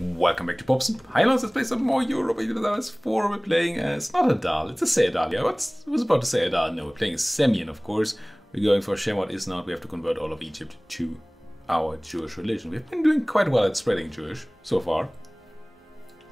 Welcome back to Popson. Hi, let's play some more Europe 4. We're playing as not a Dal, it's a Seydal. Yeah, what's, I was about to say a Dal. No, we're playing Semien, of course. We're going for Shemot is not. We have to convert all of Egypt to our Jewish religion. We've been doing quite well at spreading Jewish so far,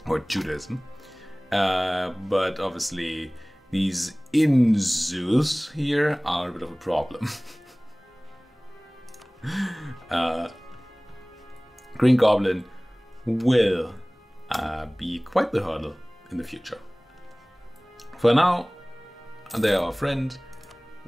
or Judaism. Uh, but obviously, these Inzus here are a bit of a problem. uh, Green Goblin will uh, be quite the hurdle in the future. For now, they're our friend,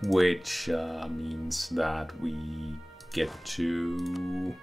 which uh, means that we get to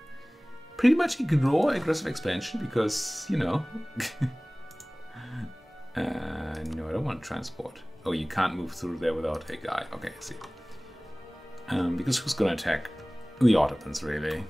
pretty much ignore aggressive expansion because, you know. uh, no, I don't want transport. Oh, you can't move through there without a guy. Okay, I see. Um, because who's going to attack? The Ottomans, really.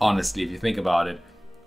Honestly, if you think about it,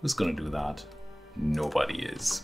Who's gonna do that? Nobody is.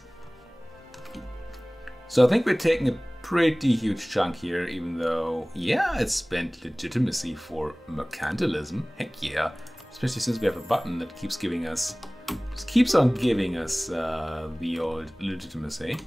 So I think we're taking a pretty huge chunk here, even though, yeah, it's spent legitimacy for mercantilism. Heck yeah. Especially since we have a button that keeps giving us, just keeps on giving us uh, the old legitimacy.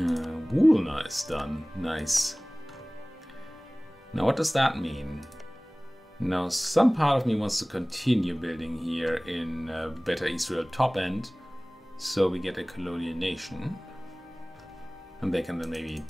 Uh, Woolna is done. Nice. Now what does that mean? Now, some part of me wants to continue building here in uh, Beta Israel top end, so we get a colonial nation. And they can then maybe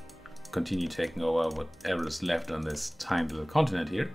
continue taking over whatever is left on this tiny little continent here.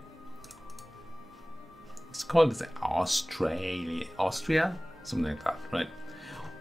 It's called Australia, Austria? Something like that, right?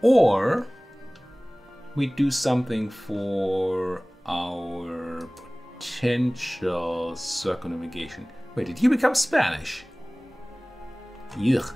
Or we do something for our potential circumnavigation. Wait, did you become Spanish? Yuck.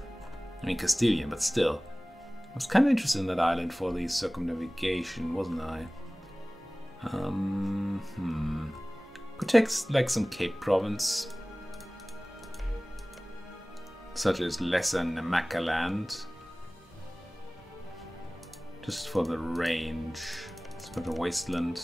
I mean Castilian, but still. I was kind of interested in that island for the circumnavigation, wasn't I? Um, hmm. Could take like some Cape Province. Such as Lesser Namaqualand. Just for the range. It's a bunch of wasteland.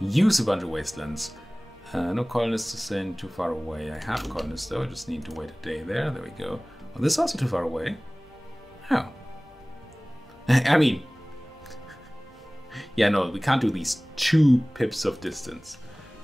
Use a bunch of wastelands. Uh, no colonists to send too far away. I have colonists though, I just need to wait a day there. There we go. Oh, this is also too far away. How? I mean, yeah, no, we can't do these two pips of distance.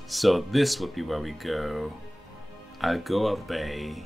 So this would be where we go. Algoa Bay.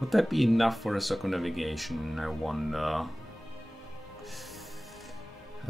Would that be enough for a circumnavigation, I wonder?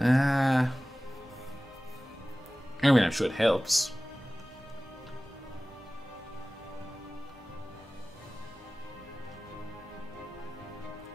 Ah. Uh, I mean, I'm sure it helps.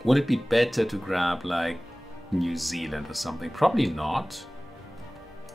Would it be better to grab, like, New Zealand or something? Probably not.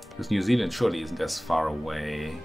Because New Zealand surely isn't as far away.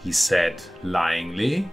He said, lyingly.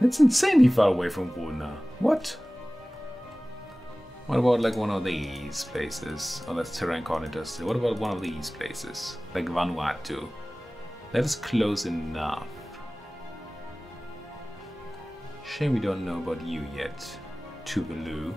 It's insanely far away from Wuna. What? What about like one of these places? Oh, that's Terra Incognita. What about one of these places? Like Vanuatu. That is close enough. Shame we don't know about you yet, Tuvalu.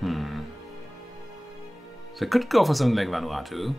Hmm. So I could go for something like Vanuatu.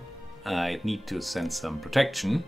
I'd need to send some protection.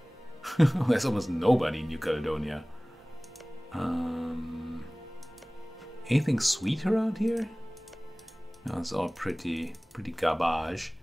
There's almost nobody in New Caledonia. Um, anything sweet around here? No, it's all pretty, pretty garbage.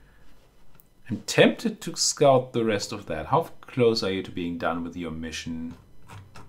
I'm tempted to scout the rest of that. How close are you to being done with your mission,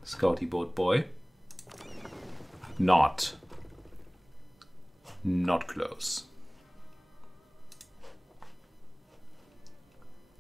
Scouty Boat Boy? Not. Not close.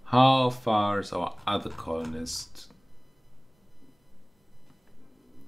How far is our other colonist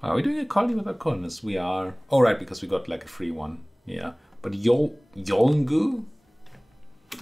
are we doing a colony with our colonists? We are. Oh, right, because we got like a free one. Yeah. But Yol Yolngu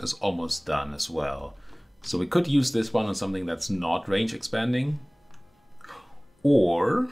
is almost done as well. So we could use this one on something that's not range expanding. Or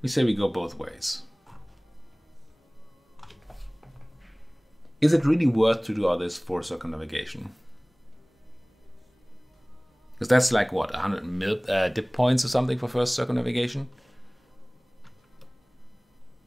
we say we go both ways. Is it really worth to do all this for circumnavigation? Because that's like what, 100 mil, uh, dip points or something for first circumnavigation?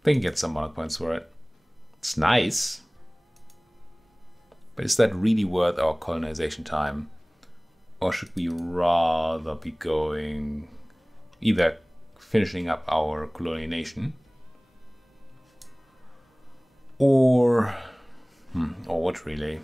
They can get some monarch points for it. It's nice. But is that really worth our colonization time? Or should we rather be going either finishing up our colonial nation or hmm, or what really?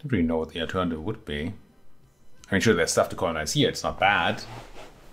Don't really know what the alternative would be. I mean, sure, there's stuff to colonize here. It's not bad,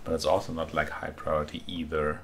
but it's also not like high priority either.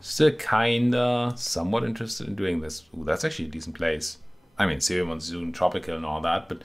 Still kinda somewhat interested in doing this. Ooh, that's actually a decent place. I mean, Severe Monsoon, tropical and all that, but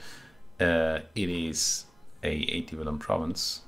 uh, it is a 8 developed province.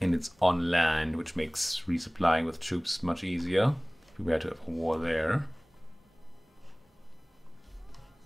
And it's on land, which makes resupplying with troops much easier. If we were to have a war there.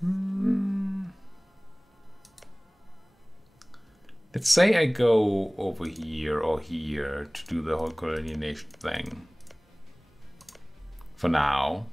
Hmm. Let's say I go over here or here to do the whole colonial nation thing. For now.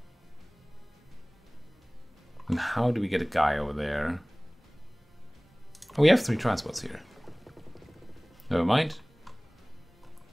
And how do we get a guy over there? Oh, we have three transports here. Never mind.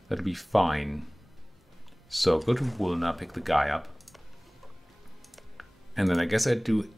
That'll be fine. So go to Wulna, pick the guy up. And then I guess I do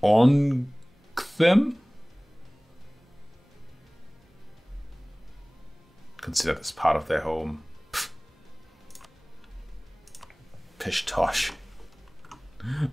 on them. Consider this part of their home. Pish tosh.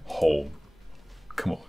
Home. Come on.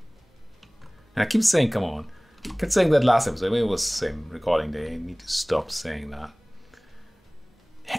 And I keep saying come on. I kept saying that last episode. I mean, it was the same recording day. I need to stop saying that.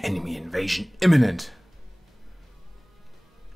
Enemy invasion imminent.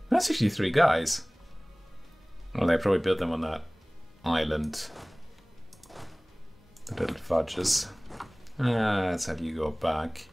That's actually three guys. Well, they probably built them on that island. The little fudges. Ah, let's have you go back.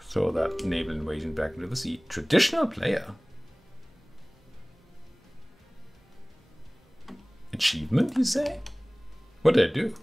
Throw that naval invasion back into the sea. Traditional player. Achievement, you say? What did I do?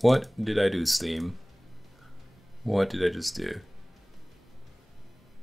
What did I do, Steam? What did I just do?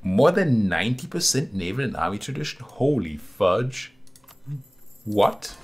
More than 90% naval and army tradition? Holy fudge. What?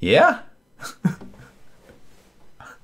Yeah?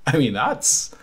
I mean, that's...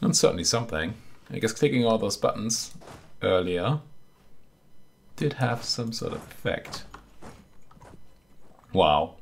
That's certainly something. I guess clicking all those buttons earlier did have some sort of effect. Wow.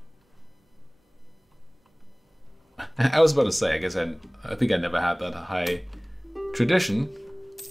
I was about to say, I guess I, I think I never had that high tradition,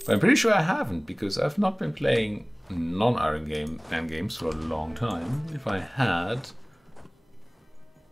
but I'm pretty sure I haven't because I've not been playing non-Iron game and games for a long time. If I had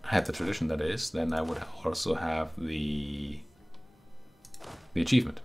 had the tradition that is, then I would also have the the achievement.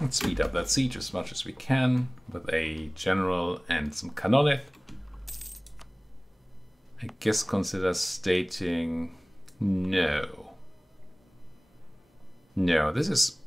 Let's speed up that siege as much as we can with a general and some canolith. I guess consider stating no. No, this is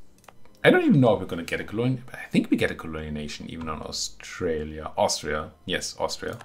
I don't even know if we're going to get a colonial. I think we get a colonial nation even on Australia. Austria. Yes, Austria.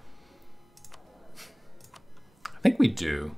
I think we do.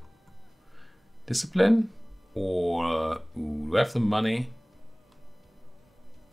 Discipline? Or ooh, do I have the money?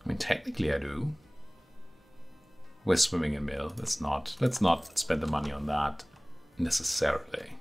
I mean, technically I do. We're swimming in mill. Let's not. Let's not spend the money on that necessarily.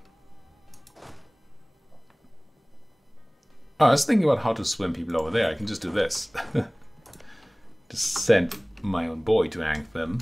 Oh, I was thinking about how to swim people over there. I can just do this. just send my own boy to ank them.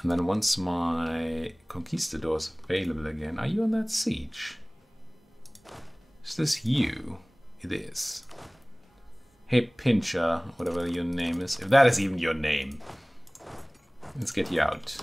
And then once my conquistador is available again, are you on that siege? Is this you? It is. Hey Pincher, whatever your name is. If that is even your name. Let's get you out.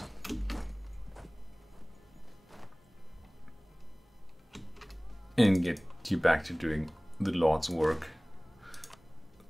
And get you back to doing the Lord's work.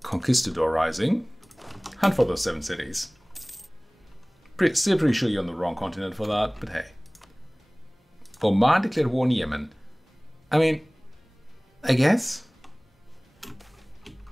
Conquistador Rising. Hunt for those seven cities. Pretty, still pretty sure you're on the wrong continent for that, but hey. Oman declared war on Yemen. I mean, I guess.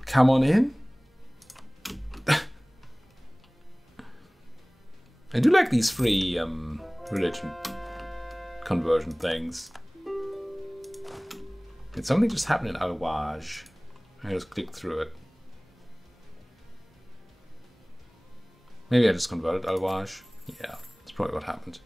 Come on in. I do like these free um, religion conversion things. Did something just happen in Al-Wajh? I just clicked through it. Maybe I just converted Al-Wajh. Yeah, that's probably what happened.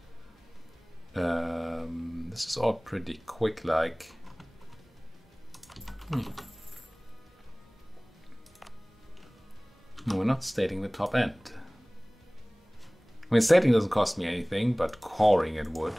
Um, this is all pretty quick like. Hmm. No, we're not stating the top end. I mean, stating doesn't cost me anything, but coring it would.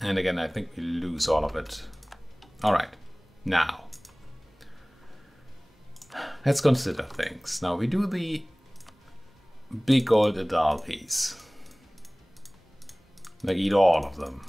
And again, I think we lose all of it. All right, now. Let's consider things. Now we do the big old Adal piece. Like eat all of them.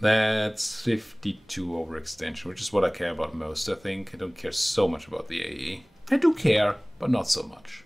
That's 52 overextension, which is what I care about most, I think. I don't care so much about the AE. I do care, but not so much.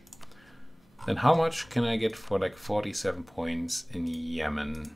Then how much can I get for like 47 points in Yemen?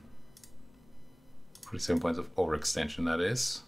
47 points of overextension, that is.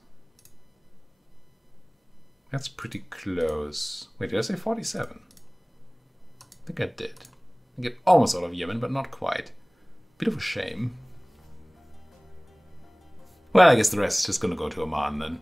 That's pretty close. Wait, did I say 47? I think I did. I get almost out of Yemen, but not quite. Bit of a shame. Well, I guess the rest is just gonna go to Oman then.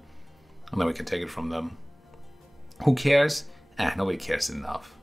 And then we can take it from them. Who cares? Ah, nobody cares enough.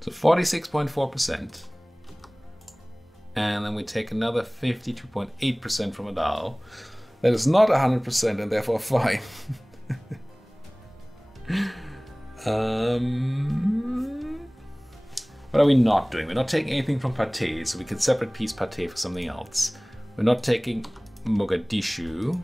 So 46.4%. And then we take another 52.8% from Adal. That is not 100% and therefore fine. um, what are we not doing? We're not taking anything from Pate, so we can separate piece Pate for something else. We're not taking Mogadishu,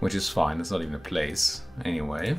which is fine. It's not even a place anyway.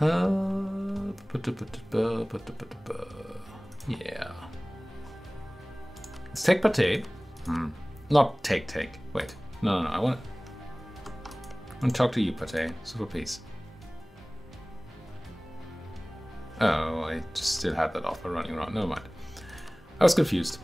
Uh, yeah. Let's take Pate. Hmm. Not take, take. Wait. No, no, no. I want I want to talk to you, Pate. Super peace. Oh, I just still had that offer running around. Never mind. I was confused.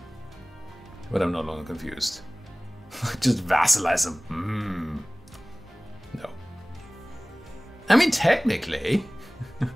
But I'm no longer confused. just vassalize him. Hmm. No. I mean, technically.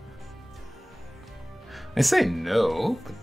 I say no, but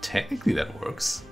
technically that works.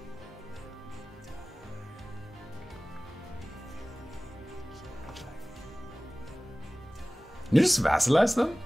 You just vassalize them?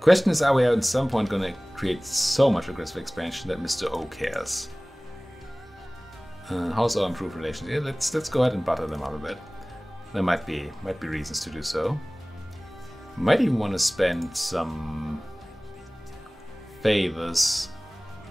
Question is, are we at some point gonna create so much aggressive expansion that Mr. O cares? Uh, how's our improved relations? Yeah, let's let's go ahead and butter them up a bit. There might be might be reasons to do so. Might even want to spend some favors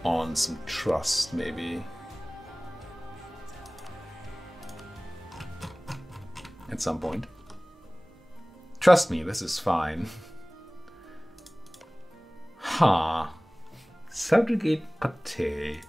on some trust, maybe. at some point. Trust me, this is fine. Ha. Subjugate Pate.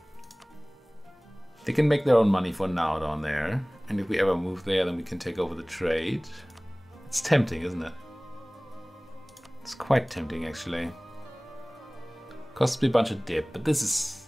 They can make their own money for now down there. And if we ever move there, then we can take over the trade. It's tempting, isn't it? It's quite tempting, actually. Costs me a bunch of dip, but this is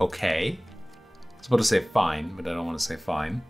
okay. I was about to say fine, but I don't want to say fine.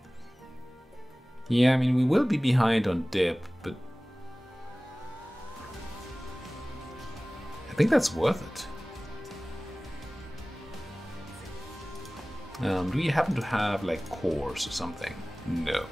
Yeah, I mean, we will be behind on dip, but... I think that's worth it. Um, do we happen to have, like, cores or something? No.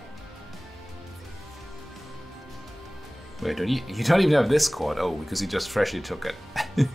Wait, don't you, you don't even have this cord? Oh, because you just freshly took it.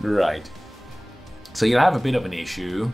right. So you'll have a bit of an issue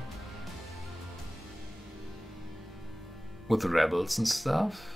with the rebels and stuff.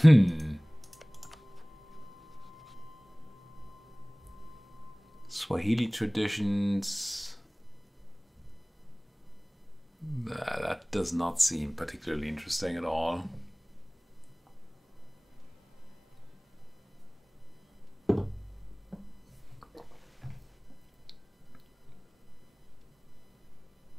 Hmm. Swahili traditions. that does not seem particularly interesting at all.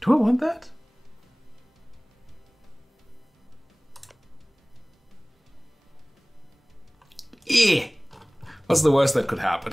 Do I want that? Yeah. What's the worst that could happen?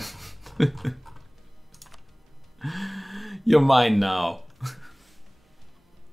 you're mine now.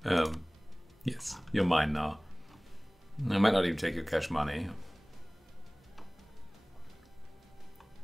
um, yes, you're mine now. I might not even take your cash money.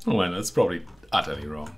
Oh man, that's probably utterly wrong.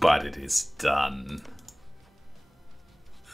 But it is done.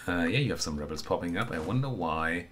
Uh, yeah, you have some rebels popping up. I wonder why.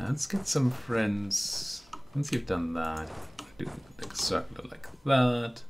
Let's get some friends. Once you've done that, do a circle like that.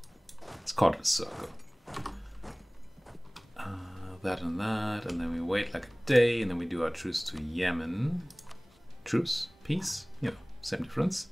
Let's call it a circle. Uh, that and that, and then we wait like a day, and then we do our truce to Yemen. Truce? Peace? You know, same difference.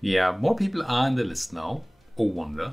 Yeah, more people are in the list now. Oh wonder.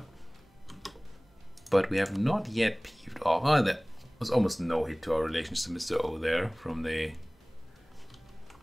But we have not yet peeved off. Oh, that was almost no hit to our relations to Mr. O there from the...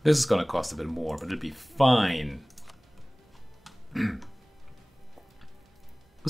This is gonna cost a bit more, but it'll be fine. was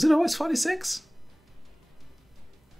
it always 46?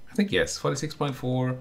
I think yes, 46.4.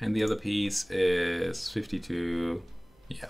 And the other piece is 52. Yeah.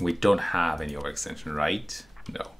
We don't have any overextension, right? No.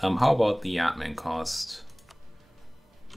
Um, how about the admin cost?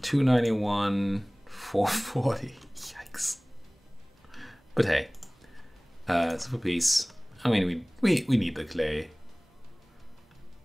291, 440. Yikes. But hey, uh, silver piece. I mean, we, we, we need the clay.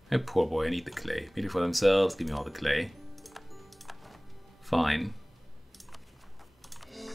Hey, poor boy, I need the clay. Made it for themselves, give me all the clay. Fine.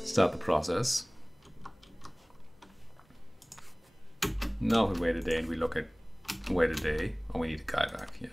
Start the process. Now we wait a day and we look at wait a day. Oh, we need a guy back, yeah.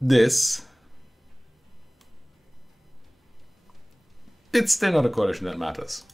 This. It's still not a coalition that matters.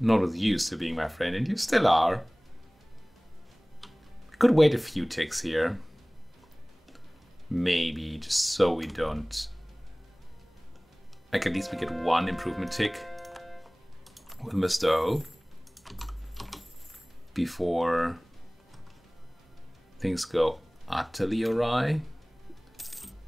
Not with you still being my friend, and you still are. Could wait a few ticks here. Maybe, just so we don't... Like, at least we get one improvement tick with Mr. O before things go utterly awry.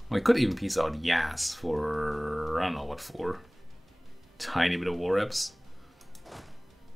We could even piece out Yas for, I don't know what for, tiny bit of war reps.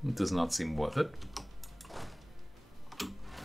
It does not seem worth it.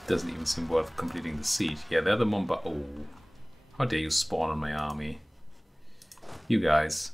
Doesn't even seem worth completing the siege. Yeah, they're the Mumba. Oh, how dare you spawn on my army. You guys,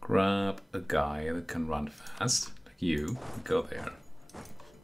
grab a guy that can run fast, like you, go there.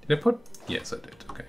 Did I put? Yes, I did. Okay.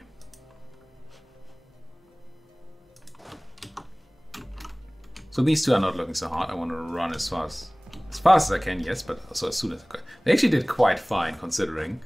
So these two are not looking so hard. I want to run as fast as fast as I can, yes, but also as soon as I can. They actually did quite fine considering.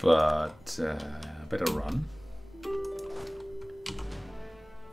But uh, better run.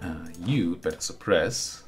Uh, you better suppress.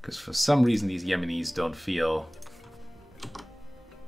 Because for some reason these Yemenis don't feel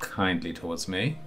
kindly towards me.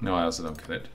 No, I also don't get it.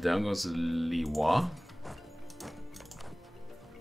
Down goes Liwa.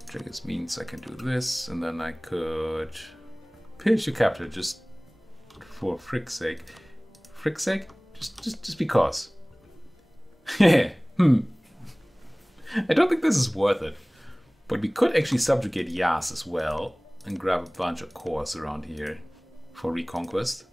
Triggers means I can do this, and then I could pinch your capital just for frick's sake. Frick's sake? Just, just, just because. hmm. I don't think this is worth it. But we could actually subjugate Yas as well and grab a bunch of cores around here for reconquest.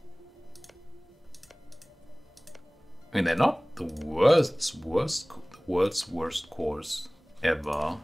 I mean, they're not the worst, worst, the world's worst cores ever.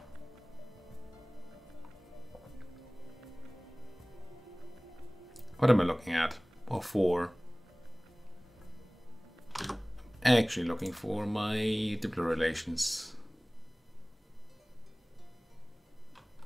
What am I looking at? Or for? Actually looking for my diplomatic relations.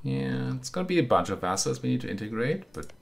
Yeah, it's gonna be a bunch of assets we need to integrate, but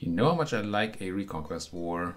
You know how much I like a Reconquest War.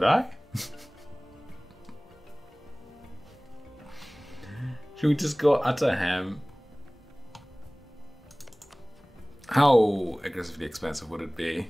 Should I? Should we just go utter ham? How aggressively expensive would it be?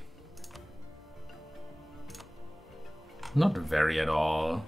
Not very at all.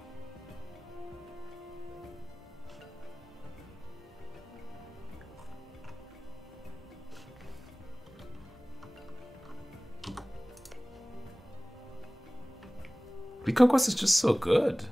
Reconquest is just so good.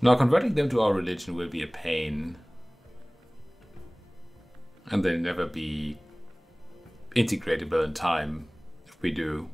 Now converting them to our religion will be a pain. And they'll never be integratable in time if we do.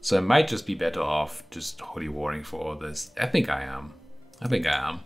So I might just be better off just holy warring for all this. I think I am. I think I am.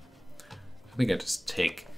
I think I just take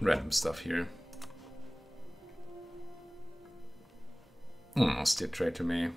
random stuff here. Hmm, still trade to me.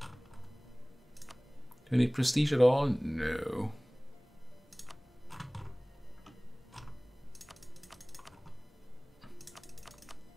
Do I need prestige at all? No.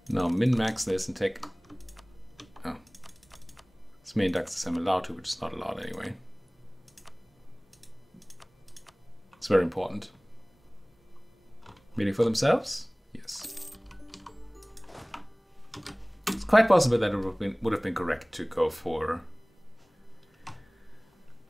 Now min-max this and take Oh. as many ducks I'm allowed to, which is not allowed anyway. It's very important. Meaning for themselves? Yes. Quite possible that it would have been, would have been correct to go for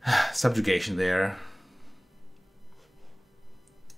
subjugation there.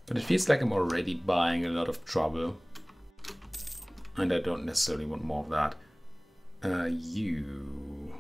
But it feels like I'm already buying a lot of trouble. And I don't necessarily want more of that. Uh, you...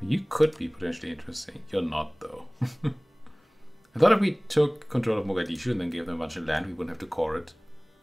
You could be potentially interesting. You're not, though. I thought if we took control of Mogadishu and then gave them a bunch of land, we wouldn't have to core it.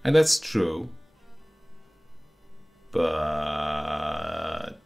And that's true. But...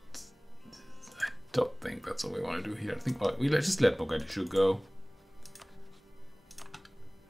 I don't think that's what we want to do here. I think we just let Mogadishu go.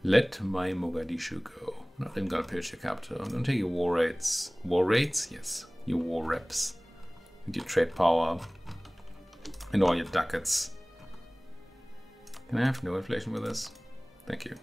Let my Mogadishu go. Not even gonna pitch your capital. I'm gonna take your war rates. War rates? Yes. Your war reps. And your trade power and all your ducats. Can I have no inflation with this? Thank you.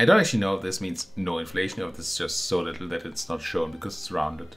I don't actually know if this means no inflation or if this is just so little that it's not shown because it's rounded.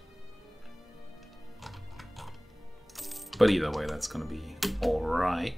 But either way, that's gonna be alright.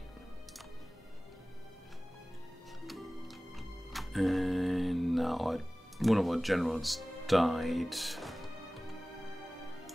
And now I, one of our generals died.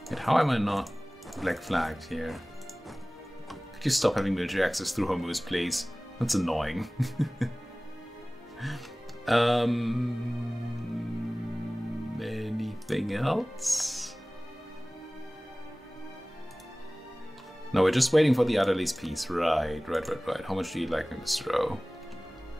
Yet how am I not black flagged here? Could you stop having military access through Hormuz, please? That's annoying. um, anything else? No, we're just waiting for the Adali's piece. Right, right, right, right. How much do you like Mr. O?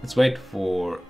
Let's wait for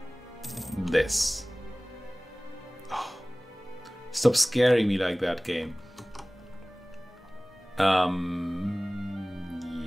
this. Oh, stop scaring me like that game. Um,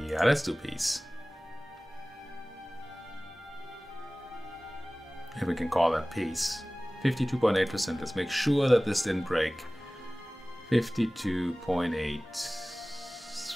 yeah, let's do peace. We can call that peace. 52.8%. Let's make sure that this didn't break. 52.8.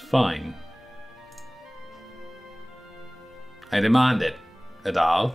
Fine. I demand it, Adal.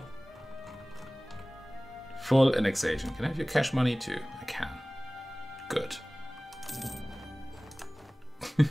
Full annexation. Can I have your cash money too? I can. Good.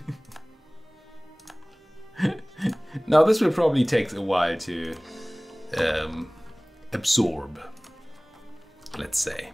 now this will probably take a while to um, absorb, let's say.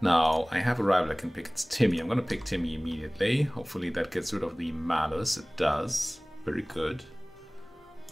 Now, I have a rival I can pick. It's Timmy. I'm going to pick Timmy immediately. Hopefully that gets rid of the malice. It does. Very good.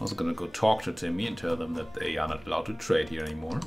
Also going to go talk to Timmy and tell them that they are not allowed to trade here anymore.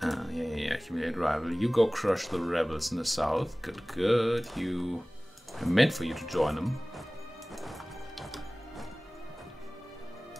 Uh, yeah, yeah, yeah. Humiliate rival. You go crush the rebels in the south. Good, good. You I meant for you to join them.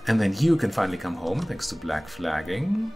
And then you can finally come home, thanks to black flagging.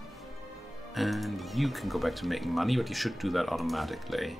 And you can go back to making money, but you should do that automatically.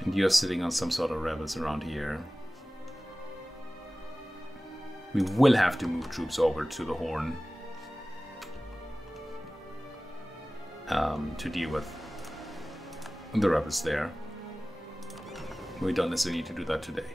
And you're sitting on some sort of rebels around here. We will have to move troops over to the Horn. Um, to deal with the rebels there. We don't necessarily need to do that today.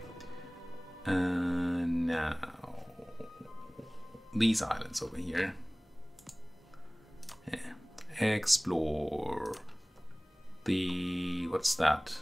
Uh, now, these islands over here. Yeah. Explore the, what's that?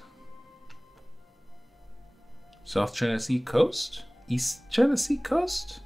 South China Sea coast? East China Sea coast?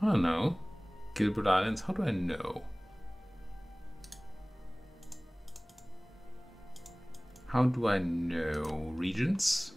I don't know. Gilbert Islands, how do I know? How do I know? Regions?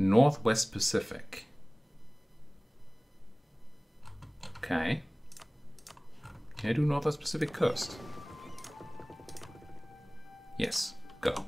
Northwest Pacific. Okay. Can I do Northwest Pacific coast? Yes, go.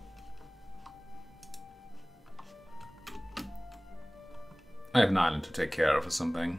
I have an island to take care of or something.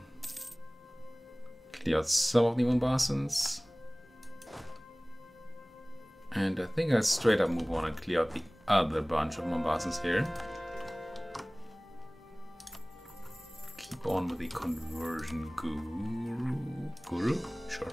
Clear out some of the Mombasans. And I think I straight up move on and clear out the other bunch of Mombasans here. On with the conversion guru. Guru? Sure.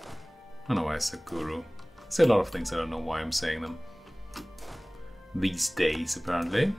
I don't know why I said guru. I say a lot of things, I don't know why I'm saying them. These days, apparently.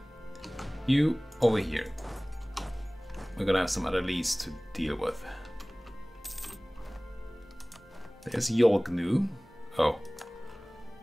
You over here. We're gonna have some other leads to deal with. There's Yolngu. Oh.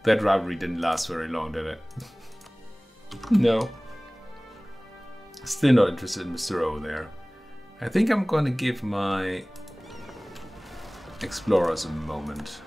That rivalry didn't last very long, did it? no. Still not interested in Mr. O there. I think I'm gonna give my explorers a moment.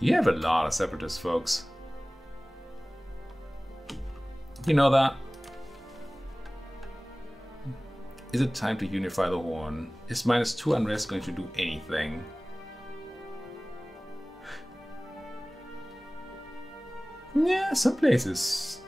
You have a lot of separatists, folks. You know that? Is it time to unify the horn? Is minus two unrest going to do anything? Yeah, some places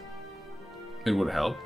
it would help.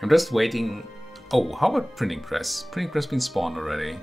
I'm just waiting. Oh, how about printing press? Printing press been spawned already.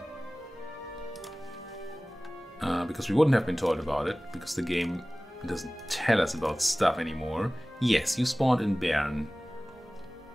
Uh, because we wouldn't have been told about it, because the game doesn't tell us about stuff anymore. Yes, you spawned in Bern.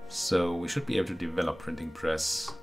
So we should be able to develop printing press.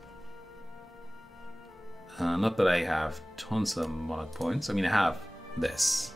Uh, not that I have tons of monarch points. I mean, I have this.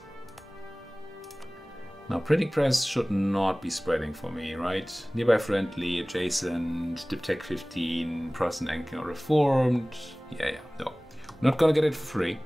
Now, printing press should not be spreading for me, right? Nearby friendly, adjacent, Diptech 15, Protestant Anglican Reformed. Yeah, yeah, no. Not gonna get it for free.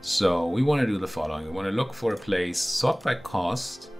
So we want to do the following. We want to look for a place, sort by cost,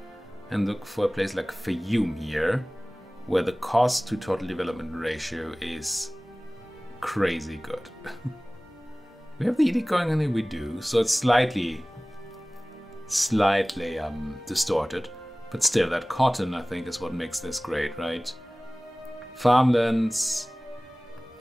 and look for a place like Fayum here, where the cost to total development ratio is crazy good. we have the edict going on here, we do, so it's slightly, slightly um, distorted, but still that cotton I think is what makes this great, right? Farmlands,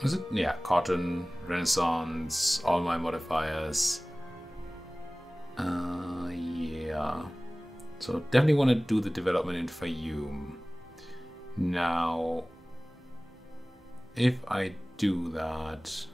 is it? Yeah, cotton, renaissance, all my modifiers, uh, yeah. So definitely want to do the development in Fayum. Now, if I do that,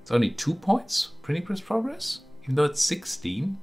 it's only two points printing press progress, even though it's 16.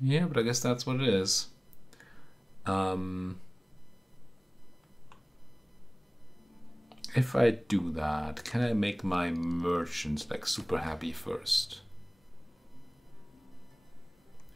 Yeah, but I guess that's what it is. Um, if I do that, can I make my merchants like super happy first?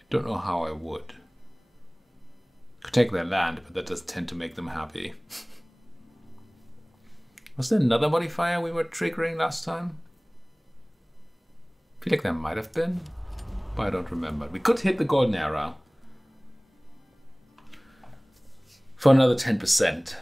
I Don't know how I would. Could take their land, but that does tend to make them happy. Was there another modifier we were triggering last time? I feel like there might have been, but I don't remember. We could hit the golden era for another 10%.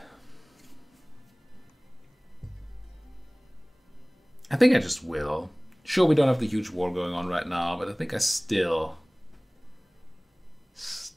I think I just will. Sure, we don't have the huge war going on right now, but I think I still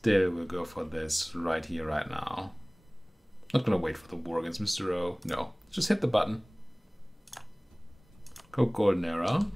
Still, we'll go for this right here, right now. Not gonna wait for the war against Mr. O. No, just hit the button. Go golden arrow.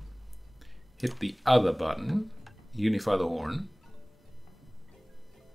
Hit the other button. Unify the horn.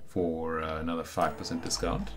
For uh, another 5% discount.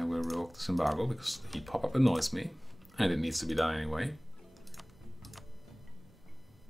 I will revoke this embargo because the pop-up annoys me. And it needs to be done anyway.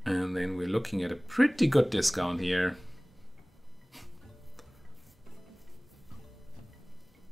And then we're looking at a pretty good discount here.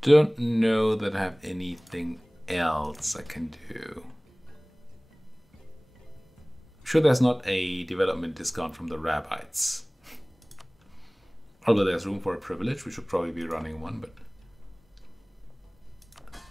Don't know that I have anything else I can do. Sure there's not a development discount from the Rabbites. Although there's room for a privilege, we should probably be running one, but...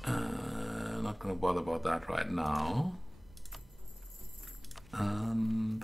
Uh, not gonna bother about that right now. Um,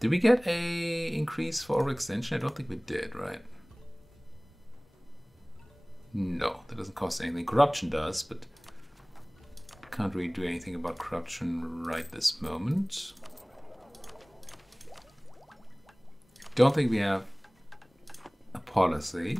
did we get a increase for our extension? I don't think we did, right? No, that doesn't cost anything. Corruption does, but can't really do anything about corruption right this moment. Don't think we have a policy.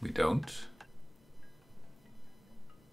We don't.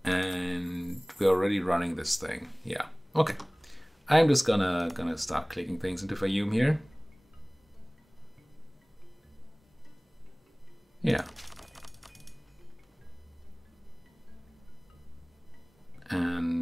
And we're already running this thing. Yeah. Okay. I'm just gonna gonna start clicking things into Fayum here. Yeah. And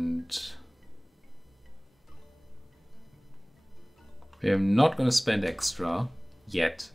we are not going to spend extra yet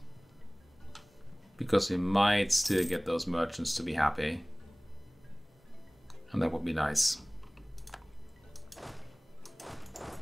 because we might still get those merchants to be happy. And that would be nice.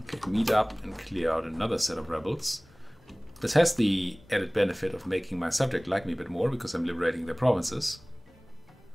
Okay, meet up and clear out another set of rebels. This has the added benefit of making my subject like me a bit more because I'm liberating their provinces.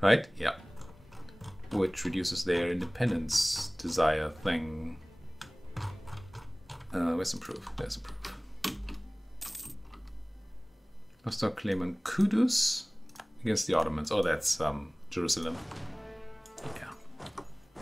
Right? Yeah. Which reduces their independence desire thing. Uh, where's improve? There's improve. Let's start claiming Kudus against the Ottomans. Oh, that's um, Jerusalem. Yeah.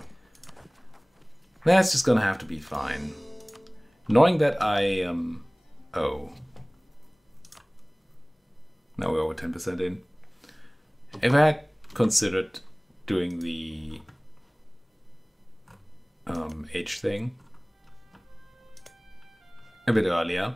That's just gonna have to be fine. Knowing that I um oh now we're over 10% in. If I had considered doing the um, age thing a bit earlier,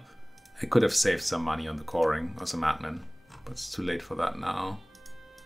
I could have saved some money on the coring or some admin, but it's too late for that now.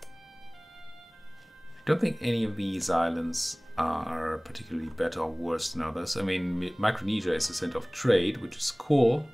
I don't think any of these islands are particularly better or worse than others. I mean, Micronesia is a center of trade, which is cool,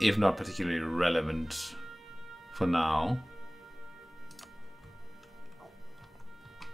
if not particularly relevant for now.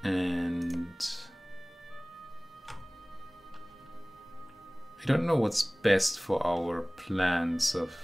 And I don't know what's best for our plans of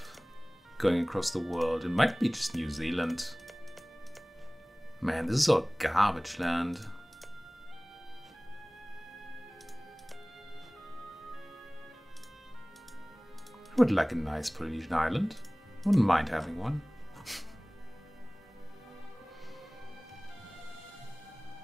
going across the world. It might be just New Zealand. Man, this is all garbage land. I would like a nice Polynesian island. Wouldn't mind having one.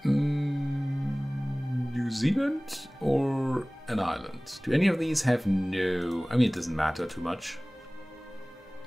Mm, New Zealand or an island? Do any of these have no... I mean, it doesn't matter too much.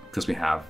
Because we have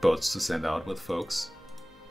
boats to send out with folks.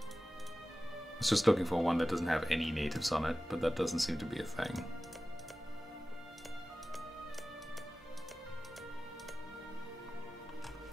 I was just looking for one that doesn't have any natives on it, but that doesn't seem to be a thing.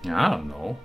Yeah, I don't know.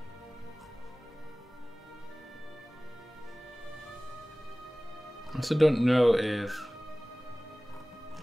Also don't know if...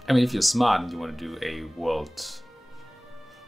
I mean, if you're smart and you want to do a world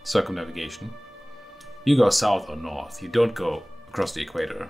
circumnavigation, you go south or north. You don't go across the equator.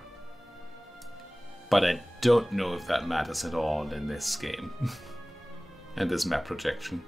But I don't know if that matters at all in this game. and this map projection.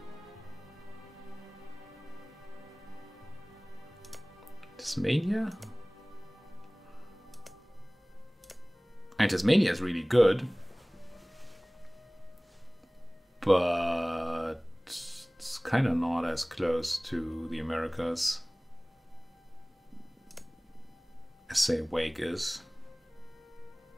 Tasmania? And Tasmania is really good. But it's kind of not as close to the Americas as say Wake is.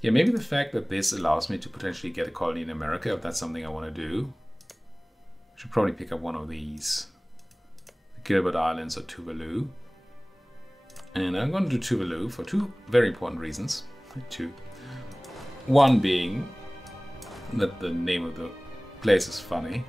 Yeah, maybe the fact that this allows me to potentially get a colony in America, if that's something I want to do, should probably pick up one of these. Gilbert Islands or Tuvalu. And I'm going to do Tuvalu for two very important reasons. Two. One being that the name of the place is funny.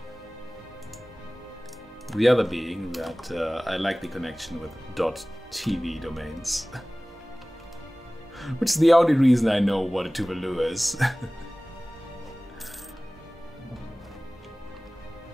The other being that uh, I like the connection with .tv domains. Which is the only reason I know what a Tuvalu is.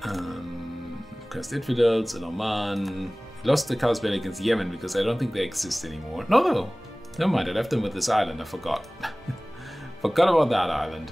Um, Crest Infidels in Oman. Lost the casus belli against Yemen because I don't think they exist anymore. No, no. Never mind, I left them with this island. I forgot. forgot about that island.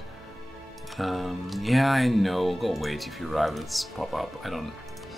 Um, yeah, I know. Go wait if your rivals pop up. I don't.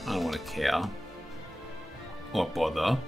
I don't want to care or bother.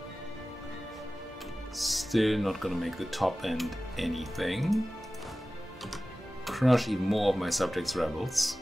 Still not gonna make the top end anything. Crush even more of my subjects' rebels.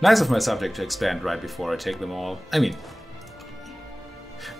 Nice of my subject to expand right before I take them all. I mean,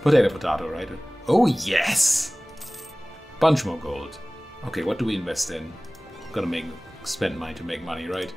potato potato, right? Oh, yes! Bunch more gold. Okay, what do we invest in? Gotta make spend money to make money, right?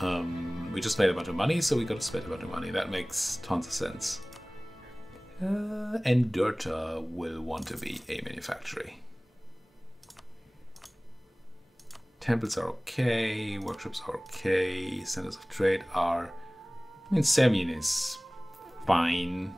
Um, we just made a bunch of money, so we gotta spend a bunch of money. That makes tons of sense. Uh, and Dirta will want to be a manufactory. Temples are okay, workshops are okay, centers of trade are. I mean, Semien is fine.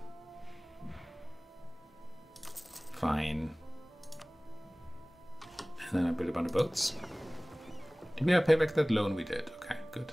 Fine. And then I built a bunch of boats. Did we pay back that loan? We did. Okay, good.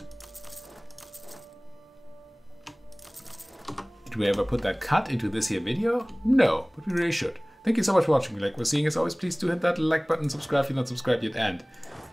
Did we ever put that cut into this here video? No, but we really should. Thank you so much for watching. Like we're seeing as always, please do hit that like button, subscribe if you're not subscribed yet, and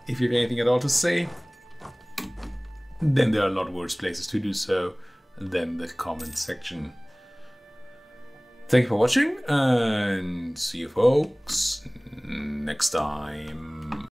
if you have anything at all to say, then there are a lot worse places to do so than the comment section. Thank you for watching, and see you folks next time.